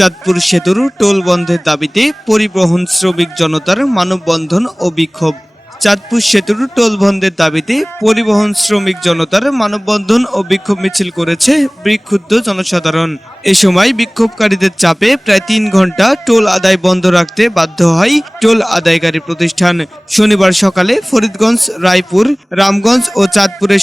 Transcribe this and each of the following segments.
চাঁদপুর সেতুর টোল বন্ধের দাবিতে পরিবহন শ্রমিক জনতার মানববন্ধন ও বিক্ষোভ। চাঁদপুর সেতুর টোল বন্ধের দাবিতে পরিবহন শ্রমিক জনতার মানববন্ধন ও বিক্ষোভ মিছিল করেছে বিক্ষুব্ধ জনসাধারণ। এ সময় বিক্ষোভকারীদের চাপে প্রায় তিন ঘণ্টা টোল আদায় বন্ধ রাখতে বাধ্য হয় টোল আদায়কারী প্রতিষ্ঠান। শনিবার সকালে ফরিদগঞ্জ, রায়পুর, রামগঞ্জ ও চাঁদপুরের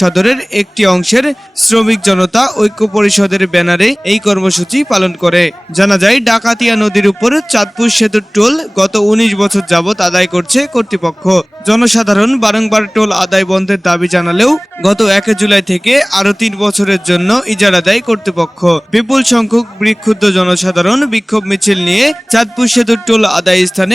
সদরের একটি অংশের শ্রমিক জনতা ঐক্য পরিষদের ব্যানারে এই কর্মসূচি পালন করে। জানা যায়, ডাকাতিয়া নদীর উপর চাঁদপুর সেতুর টোল গত উনিশ বছর যাবৎ আদায় করছে কর্তৃপক্ষ। জনসাধারণ বারংবার টোল আদায় বন্ধের দাবি জানালেও গত এক জুলাই থেকে আরও তিন বছরের জন্য ইজারা দেয় কর্তৃপক্ষ। বিপুল সংখ্যক বিক্ষুব্ধ জনসাধারণ বিক্ষোভ মিছিল নিয়ে চাঁদপুর সেতুর টোল আদায় স্থানে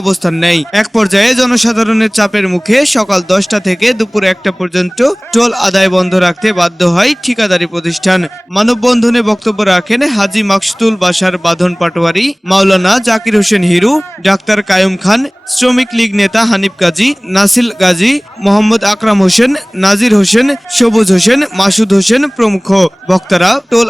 অবস্থান নেয়। এক পর্যায়ে জনসাধারণের চাপের মুখে সকাল দশটা থেকে দুপুর একটা পর্যন্ত টোল আদায় বন্ধ রাখতে বাধ্য হয় ঠিকাদারি প্রতিষ্ঠান। মানববন্ধনে বক্তব্য রাখেন হাজি মাকসুদুল বাসার বাঁধন পাটোয়ারি, মাওলানা জাকির হোসেন হিরু, ডাক্তার কায়ুম খান, শ্রমিক লীগ নেতা হানিফ গাজী নাসিল গাজী, মোহাম্মদ আকরাম হোসেন, নাজির হোসেন, সবুজ হোসেন, মাসুদ হোসেন প্রমুখ। বক্তারা টোল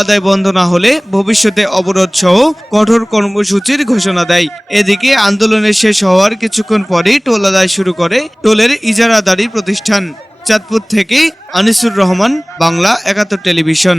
আদায় বন্ধ না হলে ভবিষ্যতে অবরোধ সহ কঠোর কর্মসূচির ঘোষণা দেয়। এদিকে আন্দোলনের শেষ হওয়ার কিছুক্ষণ পরেই টোল আদায় শুরু করে টোলের ইজারাদারি প্রতিষ্ঠান। চাঁদপুর থেকে আনিসুর রহমান, বাংলা একাত্তর টেলিভিশন।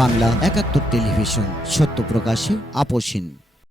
বাংলা একাত্তর টেলিভিশন, সত্য প্রকাশে আপোষহীন